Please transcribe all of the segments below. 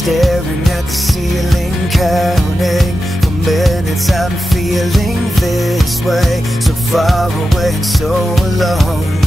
Staring at the ceiling, counting for minutes. I'm feeling this way So far away and so alone.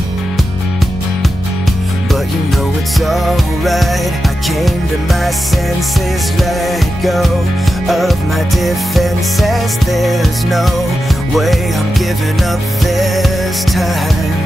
But you know it's alright. I came to my senses, let go Of my defenses. There's no way I'm giving up this time.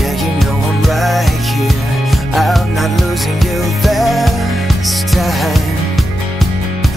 Yeah, you know I'm right here. I'm not losing you there last time,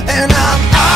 and I'm.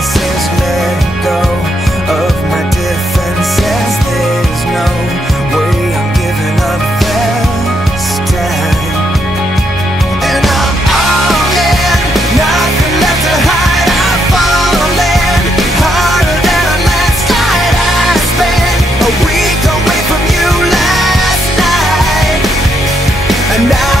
And now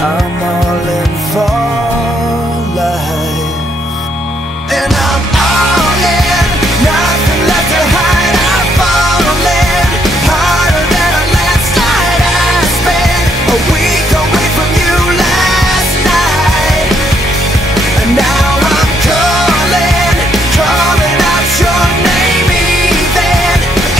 Oh.